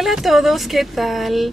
Hola a todos, ¿qué tal?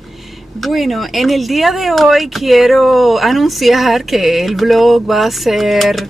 Bueno, en el día de hoy quiero anunciar que el blog va a ser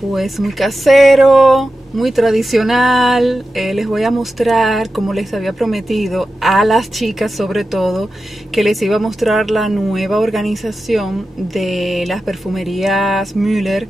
pues muy casero, muy tradicional. Eh, les voy a mostrar, como les había prometido, a las chicas sobre todo, que les iba a mostrar la nueva organización de las perfumerías Müller.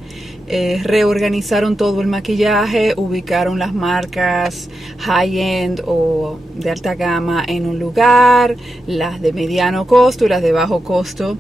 Eh, reorganizaron todo el maquillaje, ubicaron las marcas high-end o de alta gama en un lugar, las de mediano costo y las de bajo costo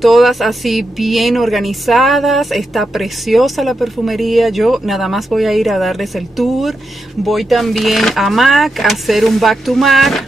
todas así bien organizadas. Está preciosa la perfumería. Yo nada más voy a ir a darles el tour. Voy también a MAC a hacer un back to MAC.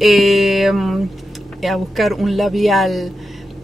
Eh, a buscar un labial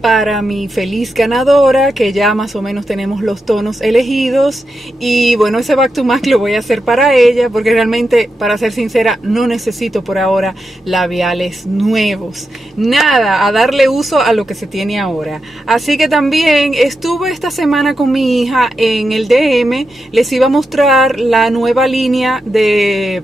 para mi feliz ganadora, que ya más o menos tenemos los tonos elegidos. Y bueno, ese back to mac lo voy a hacer para ella, porque realmente, para ser sincera, no necesito por ahora labiales nuevos. Nada, a darle uso a lo que se tiene ahora. Así que también estuve esta semana con mi hija en el DM, les iba a mostrar la nueva línea de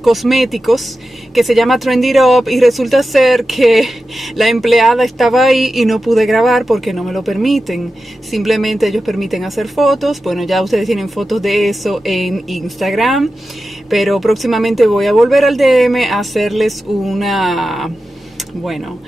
cosméticos que se llama Trendy Up y resulta ser que la empleada estaba ahí y no pude grabar porque no me lo permiten. Simplemente ellos permiten hacer fotos. Bueno, ya ustedes tienen fotos de eso en Instagram, pero próximamente voy a volver al DM a hacerles una bueno,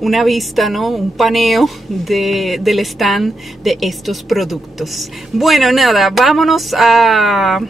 una vista, ¿no? Un paneo de, del stand de estos productos. Bueno, nada, vámonos a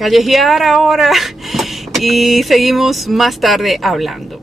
callejear ahora y seguimos más tarde hablando.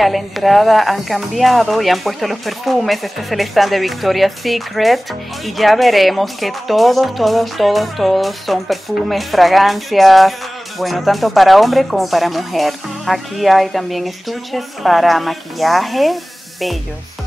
A la entrada han cambiado y han puesto los perfumes. Este es el stand de Victoria's Secret y ya veremos que todos, todos, todos, todos son perfumes, fragancias, bueno, tanto para hombre como para mujer. Aquí hay también estuches para maquillaje bellos.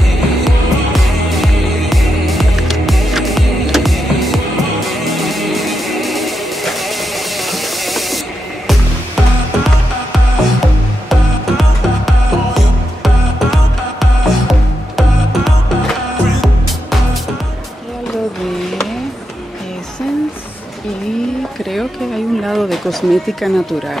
Cosmética natural.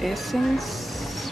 Essence.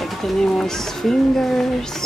Aquí tenemos fingers.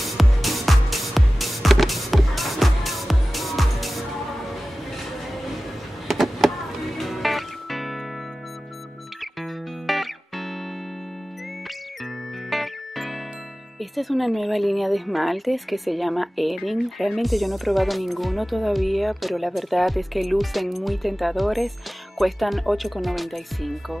Una nueva línea de esmaltes que se llama Erin. Realmente yo no he probado ninguno todavía, pero la verdad es que lucen muy tentadores. Cuestan $8,95.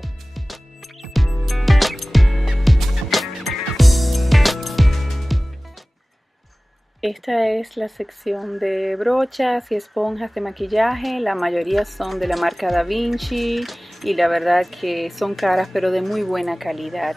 Esta es la sección de brochas y esponjas de maquillaje. La mayoría son de la marca Da Vinci y la verdad que son caras pero de muy buena calidad.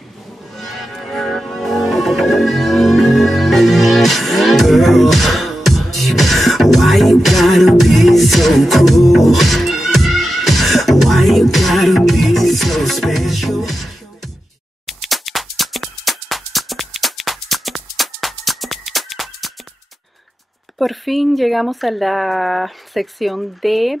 Llegamos a la sección de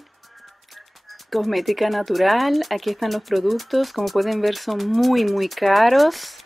cosmética natural. Aquí están los productos. Como pueden ver son muy muy caros.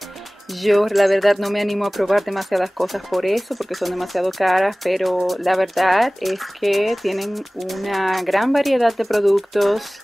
Yo la verdad no me animo a probar demasiadas cosas por eso, porque son demasiado caras, pero la verdad es que tienen una gran variedad de productos.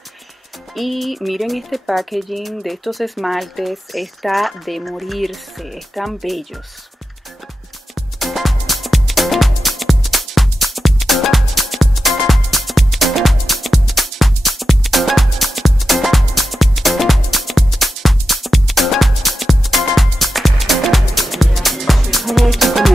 Y miren este packaging de estos esmaltes, está de morirse, están bellos.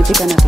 Natural. Aquí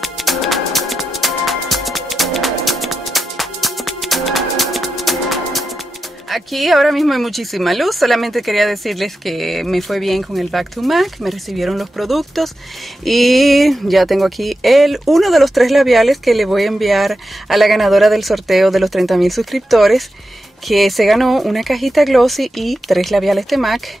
ahora mismo hay muchísima luz, solamente quería decirles que me fue bien con el Back to Mac, me recibieron los productos y ya tengo aquí el uno de los tres labiales que le voy a enviar a la ganadora del sorteo de los 30 mil suscriptores que se ganó una cajita glossy y tres labiales de MAC.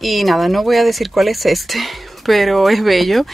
Y nada, no voy a decir cuál es este pero es bello.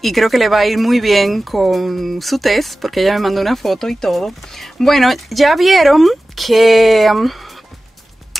Y creo que le va a ir muy bien con su test porque ella me mandó una foto y todo. Bueno, ya vieron que um,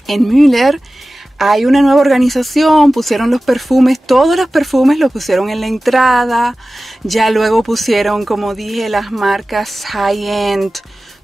en Müller hay una nueva organización, pusieron los perfumes, todos los perfumes los pusieron en la entrada, ya luego pusieron, como dije, las marcas high-end,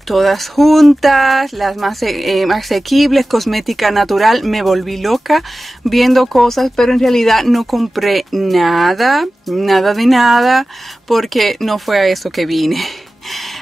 todas juntas, las más, eh, asequibles, cosmética natural, me volví loca viendo cosas, pero en realidad no compré nada, nada de nada, porque no fue a eso que vine.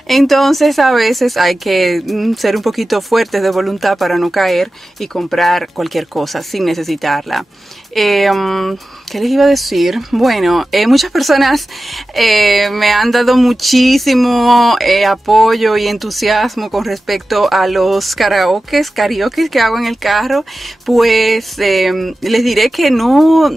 Entonces a veces hay que mm, ser un poquito fuertes de voluntad para no caer y comprar cualquier cosa sin necesitarla. Eh, mm, ¿Qué les iba a decir? Bueno, eh, muchas personas eh, me han dado muchísimo apoyo y entusiasmo con respecto a los karaokes, karaoke que hago en el carro. Pues les diré que no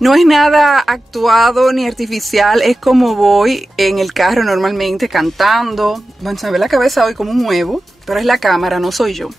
no es nada actuado ni artificial, es como voy en el carro normalmente cantando. Bueno, se me ve la cabeza hoy como un pero es la cámara, no soy yo.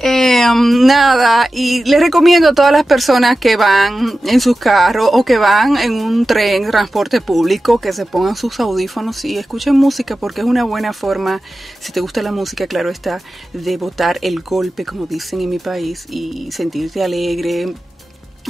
Em, nada, y les recomiendo a todas las personas que van en sus carros o que van en un tren, transporte público, que se pongan sus audífonos y escuchen música porque es una buena forma, si te gusta la música, claro está, de botar el golpe, como dicen en mi país, y sentirte alegre,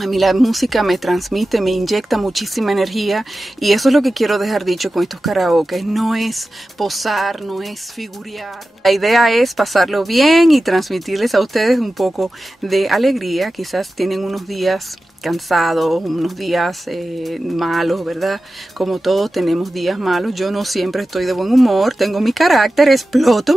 a mí la música me transmite, me inyecta muchísima energía y eso es lo que quiero dejar dicho con estos karaoke. No es posar, no es figurear. La idea es pasarlo bien y transmitirles a ustedes un poco de alegría. Quizás tienen unos días cansados, unos días eh, malos, ¿verdad? Como todos tenemos días malos. Yo no siempre estoy de buen humor, tengo mi carácter, exploto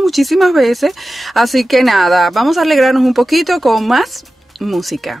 muchísimas veces. Así que nada, vamos a alegrarnos un poquito con más música.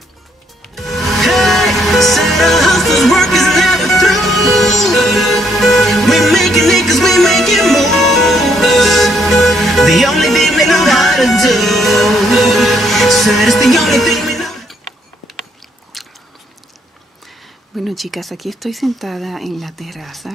Bueno, chicas, aquí estoy sentada en la terraza.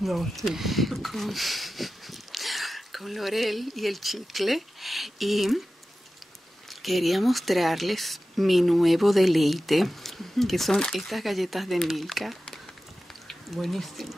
No, sí. con, con Lorel y el chicle. Y quería mostrarles mi nuevo deleite, que son estas galletas de Milka. Buenísimas.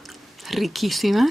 Riquísimas.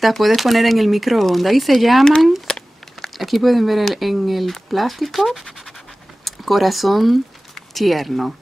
Las puedes poner en el microondas y se llaman, aquí pueden ver en el plástico, corazón tierno.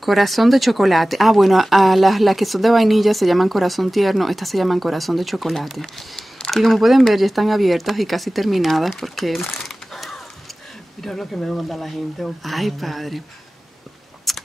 Corazón de chocolate. Ah, bueno, a las, las que son de vainilla se llaman corazón tierno, estas se llaman corazón de chocolate. Y como pueden ver ya están abiertas y casi terminadas porque Mira lo que me manda la gente. Ay, padre.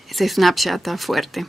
Ese Snapchat está fuerte.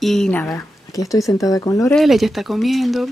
Y nada, aquí estoy sentada con Lorel, ella está comiendo.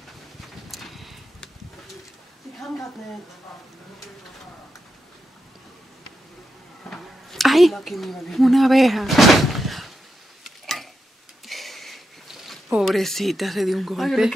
¡Ay! Una abeja. Pobrecita, se dio un golpe.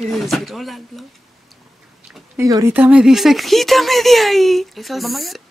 Y ahorita me dice, quítame de ahí. Esas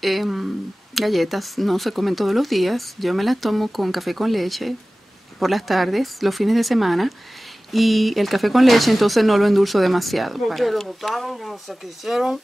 em, galletas no se comen todos los días. Yo me las tomo con café con leche por las tardes, los fines de semana. Y el café con leche entonces no lo endulzo demasiado. Porque lo botaron, no sé qué hicieron.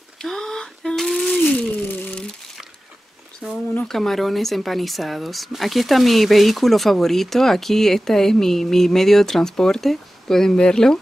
Son unos camarones empanizados. Aquí está mi vehículo favorito. Aquí este es mi, mi medio de transporte. Pueden verlo.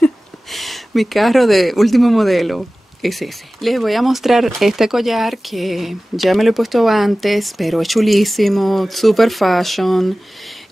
mi carro de último modelo es ese. Les voy a mostrar este collar que ya me lo he puesto antes, pero es chulísimo, super fashion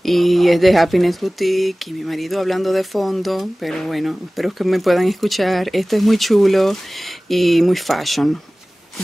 y es de Happiness Boutique y mi marido hablando de fondo, pero bueno, espero que me puedan escuchar. Este es muy chulo y muy fashion,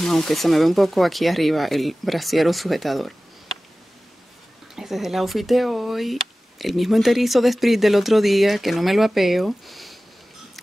aunque se me ve un poco aquí arriba el brasiero sujetador. Este es el outfit de hoy, el mismo enterizo de Sprit del otro día, que no me lo apeo.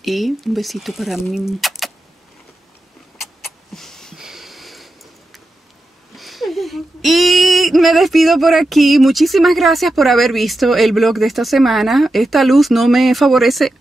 Y un besito para mí. Y me despido por aquí. Muchísimas gracias por haber visto el blog de esta semana. Esta luz no me favorece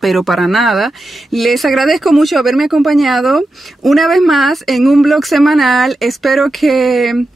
pero para nada. Les agradezco mucho haberme acompañado una vez más en un blog semanal. Espero que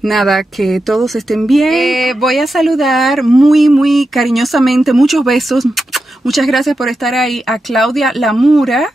nada, que todos estén bien. Eh, voy a saludar muy, muy cariñosamente, muchos besos Muchas gracias por estar ahí a Claudia Lamura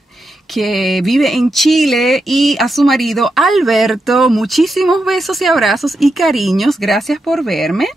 que vive en Chile y a su marido Alberto. Muchísimos besos y abrazos y cariños. Gracias por verme.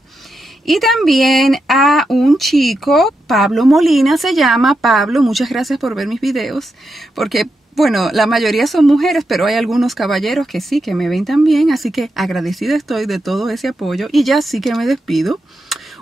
Y también a un chico, Pablo Molina se llama. Pablo, muchas gracias por ver mis videos. Porque, bueno, la mayoría son mujeres, pero hay algunos caballeros que sí, que me ven también. Así que agradecida estoy de todo ese apoyo. Y ya sí que me despido.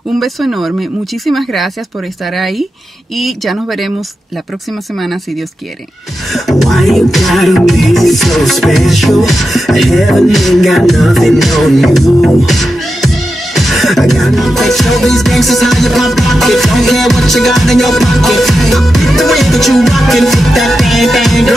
Un beso enorme, muchísimas gracias por estar ahí y ya nos veremos la próxima semana si Dios quiere. The you that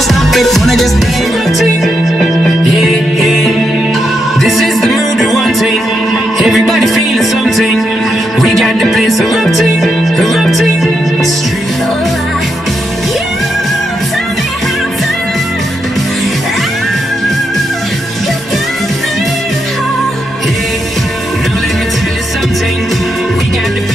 stop it. Wanna just.